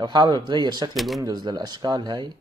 لو حابب تغير شكل الويندوز للأشكال هاي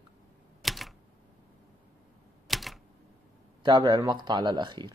تابع المقطع للأخير.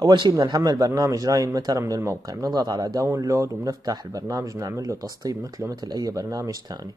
أول شي بدنا نحمل برنامج Rainmeter من الموقع. بنضغط على download وبنفتح البرنامج بنعمل له تسطيب مثله مثل أي برنامج تاني.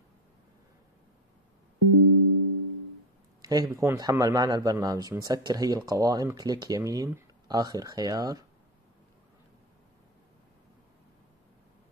هيك بيكون تحمل معنا البرنامج. بنسكر هي القوائم click يمين آخر خيار.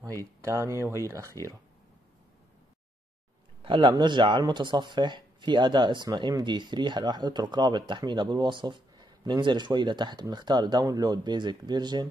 وهي الثانية وهي الأخيرة. هلأ بنرجع على المتصفح. في أداة اسمها MD3 راح أترك رابط تحميلها بالوصف ننزل شوي لتحت بنختار download basic version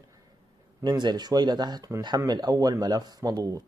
ننزل شوي لتحت بنحمل أول ملف مضغوط.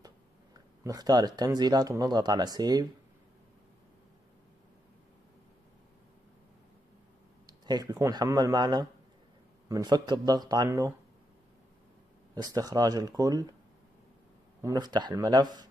نختار التنزيلات وبنضغط على save هيك بيكون حمل معنا. بنفك الضغط عنه. استخراج الكل. وبنفتح الملف.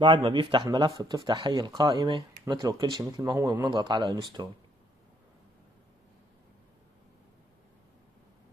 بعد ما بيفتح الملف بتفتح هي القائمة نترك كل شي مثل ما هو وبنضغط على install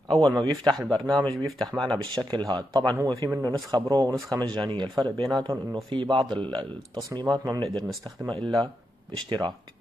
أول ما بيفتح البرنامج بيفتح معنا بالشكل هذا. طبعا هو في منه نسخة pro ونسخة مجانية. الفرق بيناتهم إنه في بعض التصميمات ما بنقدر نستخدمها إلا باشتراك.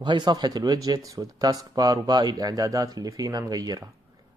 وهي صفحة ال widgets وال taskbar وباقي الإعدادات اللي فينا نغيرها.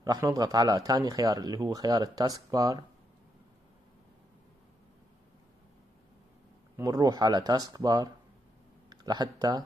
راح نضغط على تاني خيار اللي هو خيار ال taskbar. ونروح على taskbar لحتى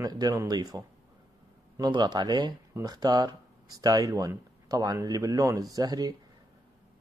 نقدر نضيفه. نضغط عليه ونختار style 1 طبعا اللي باللون الزهري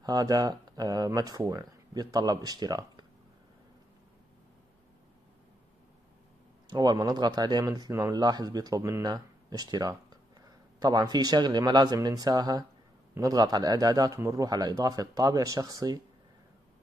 هذا آه، مدفوع بيتطلب اشتراك. أول ما نضغط عليه مثل ما بنلاحظ بيطلب منا اشتراك. طبعا في شغلة ما لازم ننساها نضغط على الإعدادات ونروح على إضافة طابع شخصي.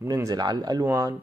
بننزل على الألوان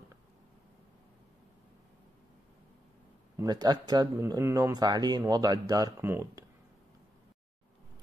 ونتأكد من إنه مفعلين وضع ال dark mode.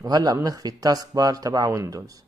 وهلأ بنخفي ال taskbar تبع ويندوز.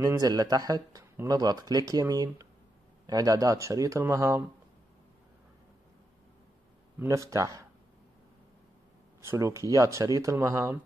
ننزل لتحت ونضغط click يمين إعدادات شريط المهام. بنفتح سلوكيات شريط المهام.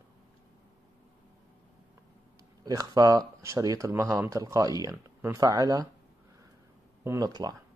إخفاء شريط المهام تلقائيا. بنفعلها وبنطلع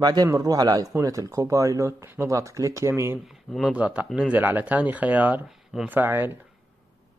بعدين بنروح على أيقونة الكوبايلوت نضغط click يمين ونضغط ننزل على تاني خيار ونفعل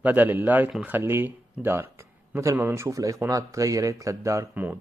بدل ال light بنخليه dark. مثل ما بنشوف الأيقونات تغيرت لل dark mode.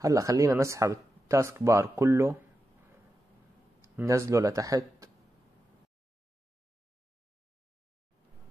هلأ خلينا نسحب ال taskbar كله ننزله لتحت.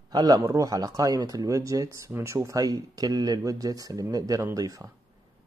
هلأ بنروح على قائمة ال widgets وبنشوف هي كل ال widgets اللي بنقدر نضيفها.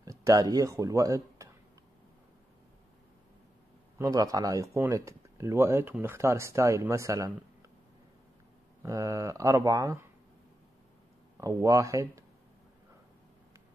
التاريخ والوقت. نضغط على أيقونة الوقت ونختار ستايل مثلا آه، أربعة أو واحد.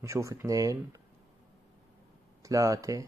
نشوف اثنين ثلاثة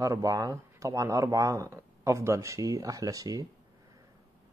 أربعة. طبعا أربعة أفضل شي أحلى شي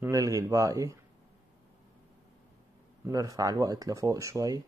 نلغي الباقي. نرفع الوقت لفوق شوي.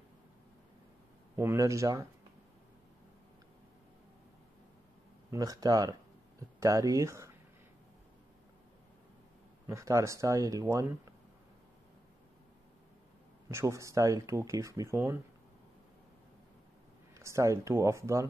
وبنرجع نختار التاريخ نختار style 1 نشوف style 2 كيف بيكون style 2 أفضل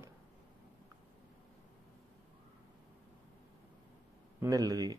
نلغي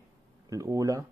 الأولى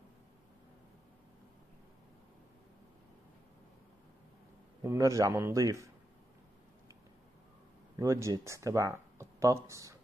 وبنرجع بنضيف الوجت تبع الطقس.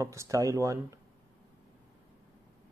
نحط ستايل 1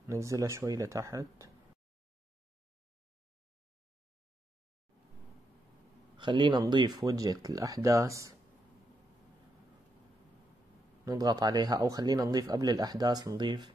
ننزلها شوي لتحت. خلينا نضيف وجهة الأحداث. نضغط عليها أو خلينا نضيف قبل الأحداث نضيف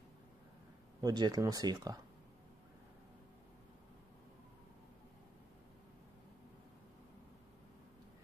وجهة الموسيقى.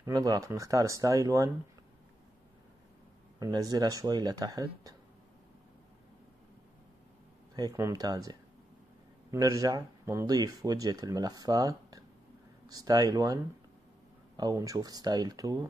نضغط نختار style 1 وننزلها شوي لتحت. هيك ممتازة. نرجع ونضيف وجهة الملفات. style 1 أو نشوف style 2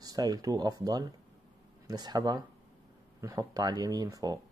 style 2 أفضل. نسحبها نحطها على اليمين فوق.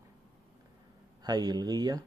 هاي الغية.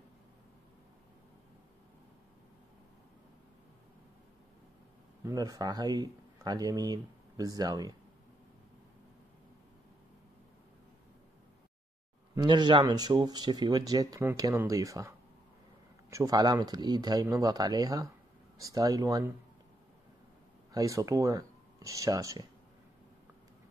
بنرفع هاي على اليمين بالزاوية. نرجع بنشوف شو في وجت ممكن نضيفها نشوف علامة الإيد هاي بنضغط عليها. style 1 هاي سطوع الشاشة.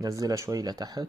نزلها شوي لتحت.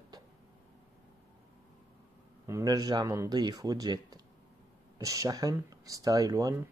وبنرجع بنضيف وجهة الشحن. style 1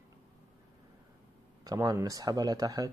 كمان نسحبها لتحت.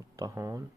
نحطها هون.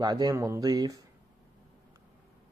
بعدين بنضيف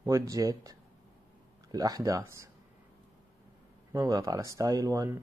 وجهة الأحداث. نضغط على style 1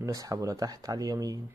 ونسحبه لتحت على اليمين.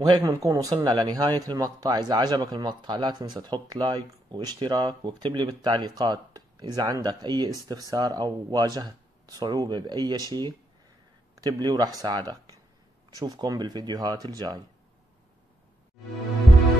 وهيك بنكون وصلنا لنهاية المقطع. إذا عجبك المقطع لا تنسى تحط like واشتراك واكتب لي بالتعليقات إذا عندك أي استفسار أو واجهت صعوبة بأي شيء اكتب لي وراح ساعدك. نشوفكم بالفيديوهات الجاي. Música